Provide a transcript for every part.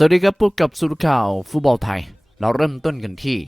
สวัสดีครับพบกับสุรข่าวฟุตบอลไทย เราเริ่มต้นกันที่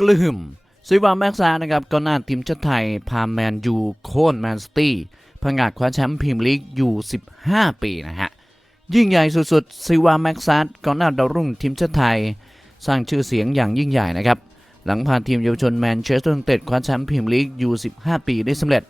กลืมซิวาแม็กซานะครับก็น่าทีมชาติไทย พาแมนยูโค่นแมนสตี้ผงาดคว้าแชมป์พรีเมียร์ลีกอยู่ 15 ปีนะฮะ ยิ่งใหญ่สุดๆซิวาแม็กซาก็น่าดาวรุ่งทีมชาติไทย สร้างชื่อเสียงอย่างยิ่งใหญ่นะครับ หลังพาทีมเยาวชนแมนเชสเตอร์ยูไนเต็ดคว้าแชมป์พรีเมียร์ลีกอยู่ 15 ปีได้สำเร็จ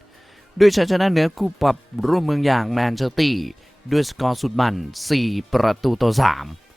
ด้วยชัยชนะเหนือคู่ปรับร่วมเมืองอย่างแมนเชสเตอร์ด้วยสกอร์สุดมัน 4 ประตูต่อ 3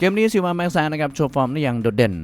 เกมนี้ซิวาแม็กซานะครับโชว์ฟอร์มได้อย่างโดดเด่น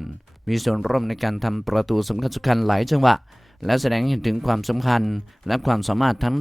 มีส่วนร่วมในการทำประตูสำคัญสำคัญหลายจังหวะ และแสดงให้เห็นถึงความสำคัญและความสามารถทั้ง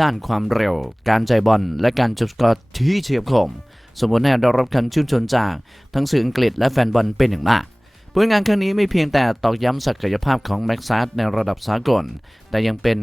ด้านความเร็ว การใจบอลและการจบสกอร์ที่เฉียบคม สมบูรณ์ให้ได้รับคำชื่นชมจากทั้งสื่ออังกฤษและแฟนบอลเป็นอย่างมากผลงานครั้งนี้ไม่เพียงแต่ตอกย้ำศักยภาพของแม็กซัสในระดับสากล แต่ยังเป็น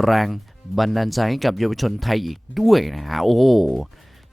แรงบันดาลใจให้กับเยาวชนไทยอีกด้วยนะฮะโอ้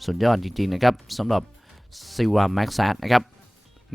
สุดยอดจริงๆนะครับสำหรับ ซิวาแม็กซัสนะครับ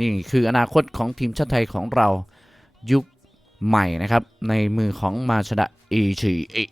นี่คืออนาคตของทีมชาติไทยของเรายุคใหม่นะครับ ในมือของมาชดะอีชีอิ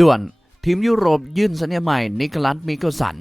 ด่วนทีมยุโรปยื่นสัญญาใหม่นิโคลัสมิเกลสัน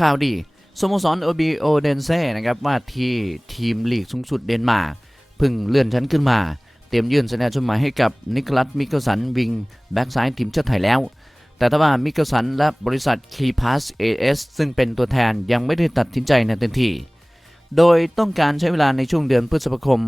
ข่าวดีสโมสรโอบีโอเดนเซ่นะครับว่าที่ทีมลีกสูงสุดเดนมาร์กพิ่งเลื่อนชั้นขึ้นมา เตรียมยื่นสัญญาชดหมายให้กับนิโคลัสมิเกลสันวิงแบ็กซ้ายทีมชาติไทยแล้ว แต่ถ้าว่ามิเกลสันและบริษัทคีพาสเอเอสซึ่งเป็นตัวแทนยังไม่ได้ตัดสินใจในทันทีโดยต้องการใช้เวลาในช่วงเดือนพฤษภาคม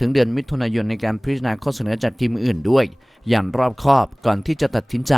ถึงเดือนมิถุนายนในการพิจารณาข้อเสนอจากทีมอื่นด้วย อย่างรอบคอบก่อนที่จะตัดสินใจ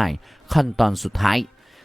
ขั้นตอนสุดท้าย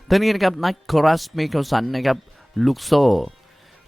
ทั้งนี้นะครับนักโครัสมิเกลสันนะครับลูกโซ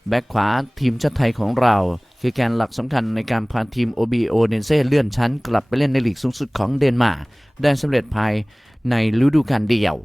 แบ็กขวาทีมชาติไทยของเรา คือแกนหลักสำคัญในการพาทีม OBO เดนเซ่เลื่อนชั้นกลับไปเล่นในลีกสูงสุดของเดนมาร์กได้สำเร็จภายในฤดูกาลเดียว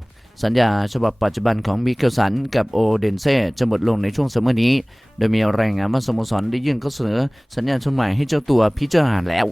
สัญญาฉบับปัจจุบันของมิเกลสันกับโอเดนเซ่จะหมดลงในช่วงซัมเมอร์นี้ โดยมีรายงานว่าสโมสรได้ยื่นข้อเสนอสัญญาชนใหม่ให้เจ้าตัวพิจารณาแล้ว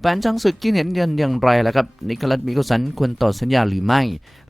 แฟนช่างศึกคิดเห็นยันอย่างไรล่ะครับ นิโคลัสมิเกลสันควรต่อสัญญาหรือไม่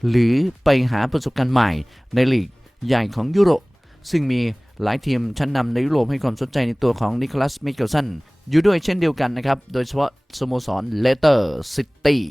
หรือไปหาประสบการณ์ใหม่ในลีกใหญ่ของยุโรปซึ่งมี หลายทีมชั้นนำในยุโรปให้ความสนใจในตัวของนิโคลัสมิเกลสันอยู่ด้วยเช่นเดียวกันนะครับ โดยเฉพาะสโมสรเลสเตอร์ซิตี้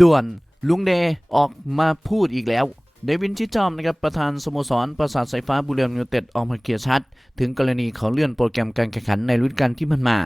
ด่วนลุงเดออกมาพูดอีกแล้ว เดวินชิจอมนะครับประธานสโมสรประสาทสายฟ้าบุรีรัมย์ยูเต็ดออกมาเคลียร์ชัด ถึงกรณีเขาเลื่อนโปรแกรมการแข่งขันในฤดูกาลที่มันมา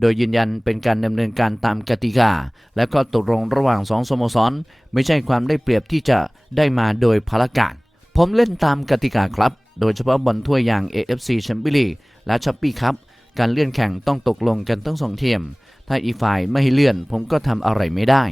โดยยืนยันเป็นการดำเนินการตามกติกา และก็ตกลงระหว่างสองสโมสร ไม่ใช่ความได้เปรียบที่จะได้มาโดยพละการผมเล่นตามกติกาครับ โดยเฉพาะบอลถ้วยอย่าง AFC แชมเปี้ยนลีกและชัปปี้ครับการเลื่อนแข่งต้องตกลงกันทั้งสองทีมถ้าอีกฝ่ายไม่ให้เลื่อนผมก็ทำอะไรไม่ได้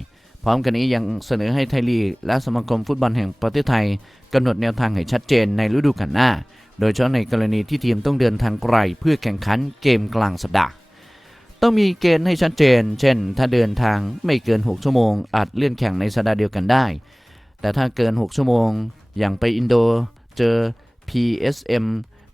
พร้อมกันนี้ยังเสนอให้ไทยลีกและสมาคมฟุตบอลแห่งประเทศไทยกำหนดแนวทางให้ชัดเจนในฤดูกาลหน้า โดยเฉพาะในกรณีที่ทีมต้องเดินทางไกลเพื่อแข่งขันเกมกลางสัปดาห์ ต้องมีเกณฑ์ให้ชัดเจน เช่น ถ้าเดินทางไม่เกิน 6 ชั่วโมง อาจเลื่อนแข่งในสัปดาห์เดียวกันได้ แต่ถ้าเกิน 6 ชั่วโมง อย่างไปอินโดเจอ PSM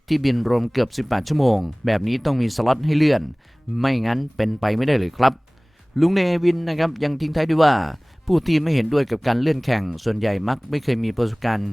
ที่บินรวมเกือบ 18 ชั่วโมง แบบนี้ต้องมีสล็อตให้เลื่อน ไม่งั้นเป็นไปไม่ได้เลยครับ ลุงเนวินนะครับยังทิ้งท้ายด้วยว่า ผู้ที่ไม่เห็นด้วยกับการเลื่อนแข่งส่วนใหญ่มักไม่เคยมีประสบการณ์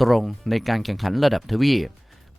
ตรงในการแข่งขันระดับทวีป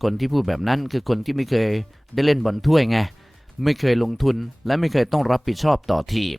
คนที่พูดแบบนั้นคือคนที่ไม่เคยได้เล่นบอลถ้วยไง ไม่เคยลงทุนและไม่เคยต้องรับผิดชอบต่อทีม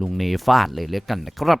ลุงเนฟาดเลยเรียกกันนะครับ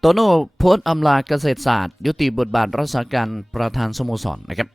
โตโน่โพสต์อำลาเกษตรศาสตร์ ยุติบทบาทรักษาการประธานสโมสรนะครับ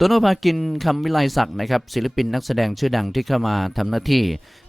โตโน่พากินคำวิไลศักดิ์นะครับศิลปินนักแสดงชื่อดังที่เข้ามาทำหน้าที่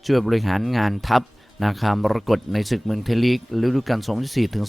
ช่วยบริหารงานทัพนาคามรกตในศึกเมืองเทลีกฤดูกาล2004ถึง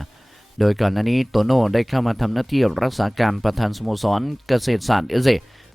2005โดยก่อนหน้านี้โตโน่ได้เข้ามาทำหน้าที่รักษาการประธานสโมสรเกษตรศาสตร์เอเซ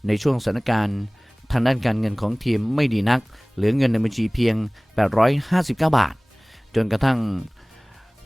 ในช่วงสถานการณ์ทางด้านการเงินของทีมไม่ดีนัก เหลือเงินในบัญชีเพียง 859 บาท จนกระทั่ง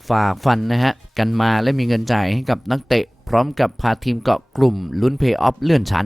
ฝากฟันนะฮะกันมาและมีเงินจ่ายให้กับนักเตะ ร้อมกับพาทีมเกาะกลุ่มลุ้นเพย์ออฟเลื่อนชั้น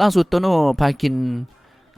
ล่าสุดโตโน่พากิน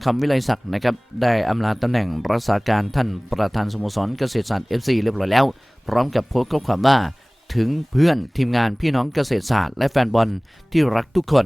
คำวิไลศักดิ์นะครับได้อำลาตำแหน่งรักษาการท่านประธานสโมสรเกษตรศาสตร์ FC เรียบร้อยแล้ว พร้อมกับโพสต์ข้อความว่าถึงเพื่อนทีมงานพี่น้องเกษตรศาสตร์และแฟนบอลที่รักทุกคน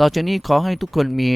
ต่อจากนี้ขอให้ทุกคนมี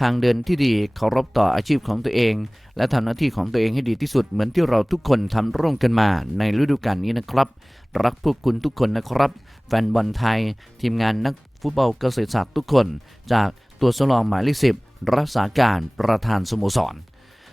ทางเดินที่ดีเคารพต่ออาชีพของตัวเอง และทำหน้าที่ของตัวเองให้ดีที่สุดเหมือนที่เราทุกคนทำร่วมกันมาในฤดูกาลนี้นะครับ รักพวกคุณทุกคนนะครับ แฟนบอลไทย ทีมงานนักฟุตบอลเกษตรศาสตร์ทุกคน จากตัวสำรองหมายเลขสิบรักษาการประธานสโมสร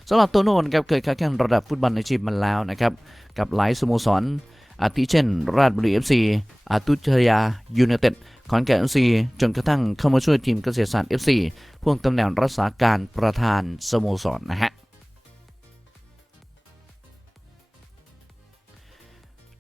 สำหรับโตโน่นครับเคยค้าแข่งระดับฟุตบอลในชีพมันแล้วนะครับกับหลายสโมสรอาทิเช่น ราชบุรีเอฟซีอาตุชยายูไนเต็ด ขอนแก่นเอฟซีจนกระทั่งเข้ามาช่วยทีมเกษตรศาสตร์เอฟซีพ่วงตำแหน่งรักษาการประธานสโมสรนะฮะ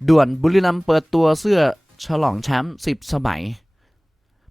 ด่วนบุรีรัมย์เปิดตัวเสื้อฉลองแชมป์10 สมัย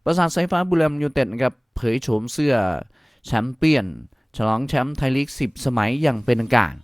ประสาทสายฟ้าบุรีรัมย์ยูเต็ดนะครับเผยโฉมเสื้อแชมเปี้ยน ฉลองแชมป์ไทยลีก 10 สมัยอย่างเป็นทางการ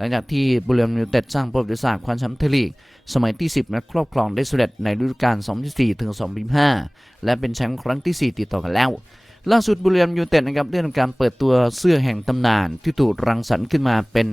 หลังจากที่บุรีรัมย์ยูไนเต็ดสร้างประวัติศาสตร์คว้าแชมป์ไทยลีก สมัยที่ 10 และครอบครองได้สำเร็จในฤดูกาล2004ถึง2005 และเป็นแชมป์ครั้งที่ 4 ติดต่อกันแล้วล่าสุดบุรีรัมย์ยูไนเต็ดนะครับได้ทำการเปิดตัวเสื้อแห่งตำนาน ที่ถูกรังสรรค์ขึ้นมาเป็น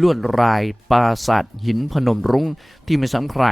ลวดลายปราสาทหินพนมรุ้งที่ไม่ซ้ำใคร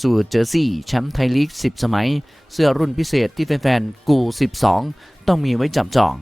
สู่เจอร์ซี่แชมป์ไทยลีก 10 สมัย เสื้อรุ่นพิเศษที่แฟนๆกู 12 ต้องมีไว้จับจอง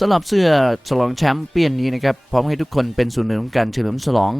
สำหรับเสื้อฉลองแชมป์เปี้ยนนี้นะครับพร้อมให้ทุกคนเป็นส่วนหนึ่งของการเฉลิมฉลอง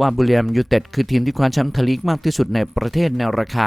ว่าบุรีรัมยูเต็ดคือทีมที่คว้าแชมป์ทลีกมากที่สุดในประเทศในราคา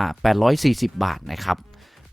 840 บาทนะครับ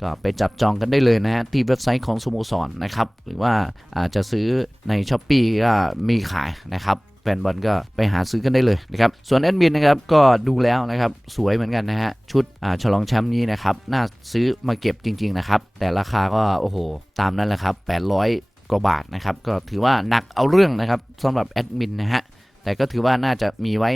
ก็ไปจับจองกันได้เลยนะฮะที่เว็บไซต์ของสโมสรนนะครับ หรือว่าอาจจะซื้อในช้อปปีก็มีขายนะครับแฟนบอลก็ไปหาซื้อกันได้เลยนะครับ ส่วนแอดมินนะครับก็ดูแล้วนะครับสวยเหมือนกันนะฮะชุดฉลองแชมป์นี้นะครับ น่าซื้อมาเก็บจริง ๆ นะครับ แต่ราคาก็โอ้โห ตามนั้นแหละครับ800 กว่าบาทนะครับ ก็ถือว่าหนักเอาเรื่องนะครับสำหรับแอดมินนะฮะแต่ก็ถือว่าน่าจะมีไว้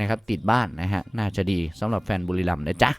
นะครับติดบ้านนะฮะน่าจะดีสำหรับแฟนบุรีรัมย์นะจ๊ะ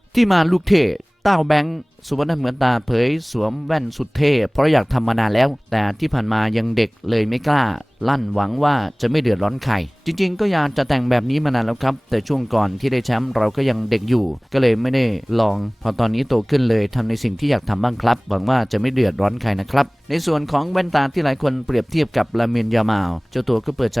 ที่มาลูกเทเต้าแบงค์สุวรรณเหมือนตาเผยสวมแว่นสุดเท่เพราะอยากทำมานานแล้ว แต่ที่ผ่านมายังเด็กเลยไม่กล้า ลั่นหวังว่าจะไม่เดือดร้อนใคร จริงๆ ก็อยากจะแต่งแบบนี้มานานแล้วครับ แต่ช่วงก่อนที่ได้แชมป์เราก็ยังเด็กอยู่ ก็เลยไม่ได้ลอง พอตอนนี้โตขึ้นเลยทำในสิ่งที่อยากทำบ้างครับ หวังว่าจะไม่เดือดร้อนใครนะครับ ในส่วนของแว่นตาที่หลายคนเปรียบเทียบกับลามินยามาลเจ้าตัวก็เปิดใจ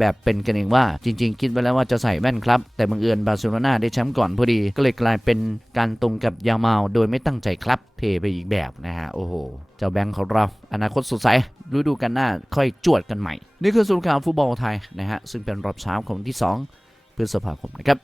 แบบเป็นกันเองว่า จริง ๆ คิดไว้แล้วว่าจะใส่แว่นครับ แต่บังเอิญบาร์เซโลนาได้แชมป์ก่อนพอดี ก็เลยกลายเป็นการตรงกับยามาลโดยไม่ตั้งใจครับเทไปอีกแบบนะฮะโอ้โหเจ้าแบงค์ของเรา อนาคตสดใสฤดูกันหน้าค่อยจวดกันใหม่ นี่คือสรุปข่าวฟุตบอลไทยนะฮะซึ่งเป็นรอรอบเช้าของวันที่ 2 พฤษภาคมนะครับ